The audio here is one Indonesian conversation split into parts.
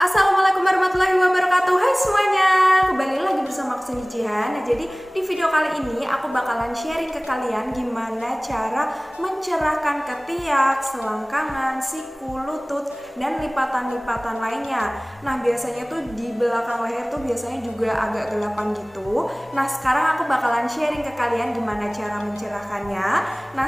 Assalamualaikum warahmatullahi wabarakatuh. Hai semuanya Kembali lagi bersama aku Cindy Jihan. Nah jadi di video kali ini aku bakalan sharing ke kalian Gimana cara mencerahkan ketiak, selangkangan, siku, lutut Dan lipatan-lipatan lainnya. Nah biasanya tuh di belakang leher tuh biasanya juga agak gelapan gitu. Nah sekarang aku bakalan sharing ke kalian gimana cara mencerahkannya. Nah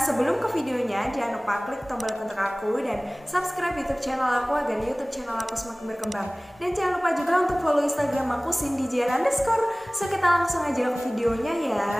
sebelum ke videonya jangan lupa klik tombol untuk aku Dan subscribe youtube channel aku agar youtube channel aku semakin berkembang dan jangan lupa juga untuk follow Instagram aku Cindy Jian underscore. So kita langsung aja ke videonya ya.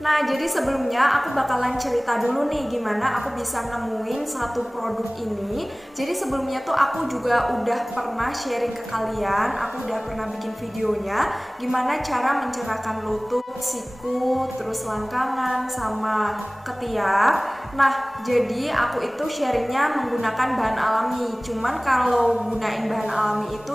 Nah jadi sebelumnya aku bakalan cerita dulu nih gimana aku bisa nemuin satu produk ini. Jadi sebelumnya tuh aku juga udah pernah sharing ke kalian Aku udah pernah bikin videonya Gimana cara mencerahkan lutut, siku, terus langkangan, sama ketiak. Nah jadi aku itu sharingnya menggunakan bahan alami. Cuman kalau gunain bahan alami itu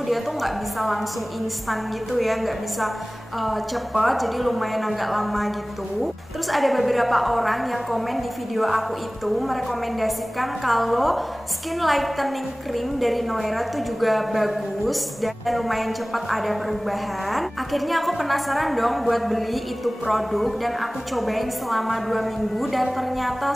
dia tuh nggak bisa langsung instan gitu ya nggak bisa uh, cepet jadi lumayan agak lama gitu terus ada beberapa orang yang komen di video aku itu merekomendasikan kalau skin lightening cream dari Noera tuh juga bagus dan lumayan cepat ada perubahan. Akhirnya aku penasaran dong buat beli itu produk dan aku cobain selama dua minggu dan ternyata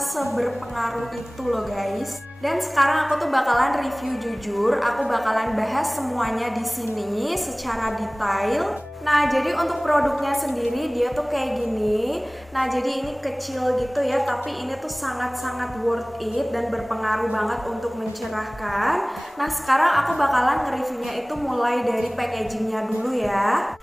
seberpengaruh itu loh guys. Dan sekarang aku tuh bakalan review jujur, aku bakalan bahas semuanya di sini secara detail. Nah, jadi untuk produknya sendiri dia tuh kayak gini. Nah, jadi ini kecil gitu ya, tapi ini tuh sangat-sangat worth it dan berpengaruh banget untuk mencerahkan. Nah, sekarang aku bakalan nge-reviewnya itu mulai dari packagingnya dulu ya.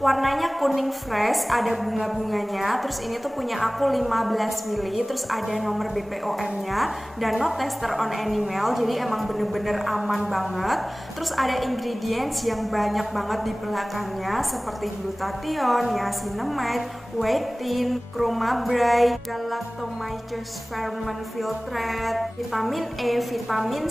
Warnanya kuning fresh, ada bunga-bunganya. Terus ini tuh punya aku 15 ml, terus ada nomor BPOM-nya dan not tester on animal. Jadi emang bener-bener aman banget. Terus ada ingredients yang banyak banget di belakangnya seperti glutathione, niacinamide, wheytin, chromabrai, galactomyces ferment filtrate, vitamin E, vitamin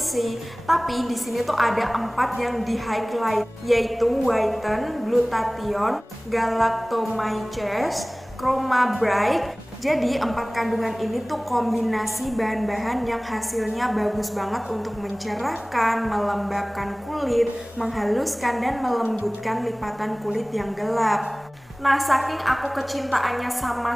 C. Tapi di sini tuh ada empat yang di highlight yaitu wheytin, glutathione, galactomyces, chromabrai. Jadi empat kandungan ini tuh kombinasi bahan-bahan yang hasilnya bagus banget untuk mencerahkan, melembabkan kulit, menghaluskan dan melembutkan lipatan kulit yang gelap. Nah, saking aku kecintaannya sama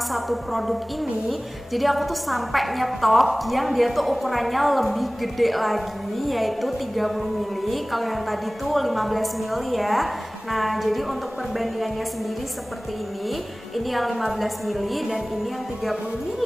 satu produk ini, jadi aku tuh sampai nyetok yang dia tuh ukurannya lebih gede lagi, yaitu 30 ml. Kalau yang tadi tuh 15 ml ya. Nah, jadi untuk perbandingannya sendiri seperti ini. Ini yang 15 ml dan ini yang 30 ml.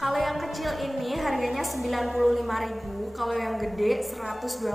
Kalau yang kecil ini harganya 95.000, kalau yang gede 125.000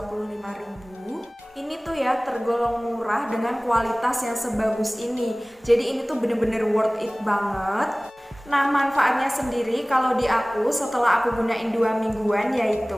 ini tuh ya tergolong murah dengan kualitas yang sebagus ini jadi ini tuh bener-bener worth it banget nah manfaatnya sendiri kalau di aku setelah aku gunain dua mingguan yaitu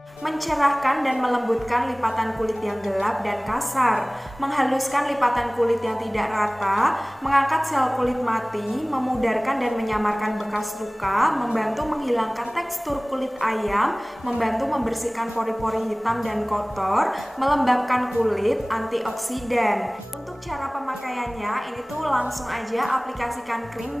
mencerahkan dan melembutkan lipatan kulit yang gelap dan kasar, menghaluskan lipatan kulit yang tidak rata, mengangkat sel kulit mati, memudarkan dan menyamarkan bekas luka, membantu menghilangkan tekstur kulit ayam, membantu membersihkan pori-pori hitam dan kotor, melembabkan kulit, antioksidan cara pemakaiannya ini tuh langsung aja aplikasikan krim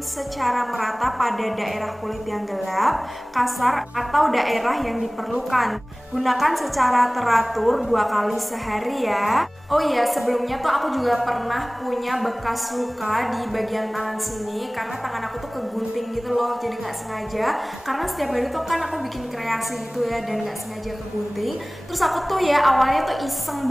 secara merata pada daerah kulit yang gelap, kasar atau daerah yang diperlukan. Gunakan secara teratur dua kali sehari ya. Oh iya, sebelumnya tuh aku juga pernah punya bekas luka di bagian tangan sini karena tangan aku tuh kegunting gitu loh, jadi nggak sengaja. Karena setiap hari tuh kan aku bikin kreasi gitu ya dan nggak sengaja kegunting. Terus aku tuh ya awalnya tuh iseng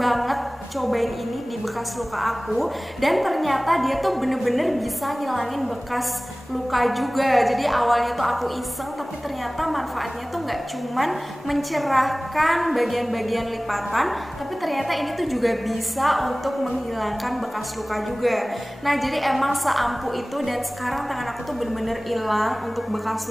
banget cobain ini di bekas luka aku dan ternyata dia tuh bener-bener bisa ngilangin bekas luka juga. Jadi awalnya tuh aku iseng tapi ternyata manfaatnya tuh nggak cuman mencerahkan bagian-bagian lipatan, tapi ternyata ini tuh juga bisa untuk menghilangkan bekas luka juga. Nah jadi emang seampuh itu dan sekarang tangan aku tuh bener-bener hilang untuk bekas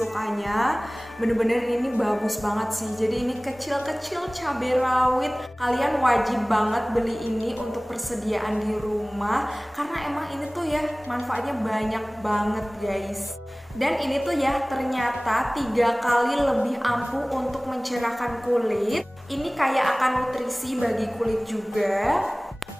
lukanya. Bener-bener ini bagus banget sih. Jadi ini kecil-kecil cabai rawit. Kalian wajib banget beli ini untuk persediaan di rumah karena emang ini tuh ya manfaatnya banyak banget guys. Dan ini tuh ya ternyata tiga kali lebih ampuh untuk mencerahkan kulit. Ini kayak akan nutrisi bagi kulit juga.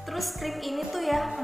Terus krim ini tuh ya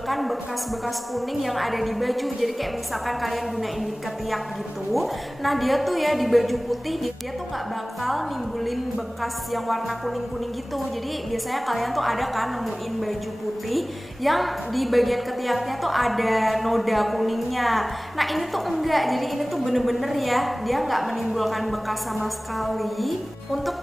menimbulkan bekas-bekas kuning yang ada di baju. Jadi kayak misalkan kalian gunain di ketiak gitu, nah dia tuh ya di baju putih dia, tuh nggak bakal nimbulin bekas yang warna kuning-kuning gitu. Jadi biasanya kalian tuh ada kan nemuin baju putih yang di bagian ketiaknya tuh ada noda kuningnya. Nah ini tuh enggak. Jadi ini tuh bener-bener ya dia nggak menimbulkan bekas sama sekali. Untuk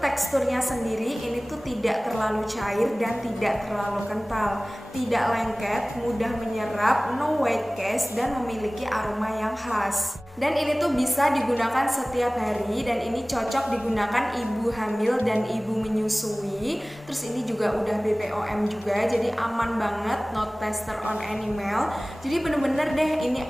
teksturnya sendiri ini tuh tidak terlalu cair dan tidak terlalu kental, tidak lengket, mudah menyerap, no white cast dan memiliki aroma yang khas. Dan ini tuh bisa digunakan setiap hari dan ini cocok digunakan ibu hamil dan ibu menyusui. Terus ini juga udah BPOM juga, jadi aman banget, not tester on animal. Jadi bener-bener deh ini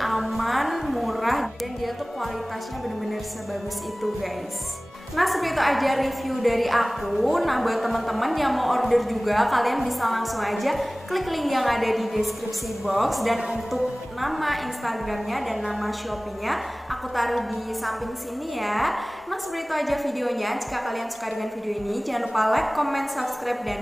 aman, murah dan dia tuh kualitasnya bener-bener sebagus itu guys. Nah seperti itu aja review dari aku. Nah buat teman-teman yang mau order juga Kalian bisa langsung aja klik link yang ada di deskripsi box. Dan untuk nama Instagramnya dan nama Shopee-nya Aku taruh di samping sini ya. Nah seperti itu aja videonya. Jika kalian suka dengan video ini Jangan lupa like, comment, subscribe, dan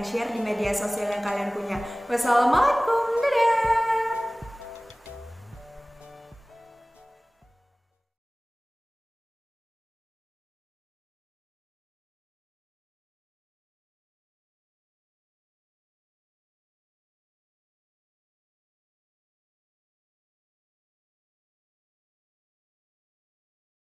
share di media sosial yang kalian punya. Wassalamualaikum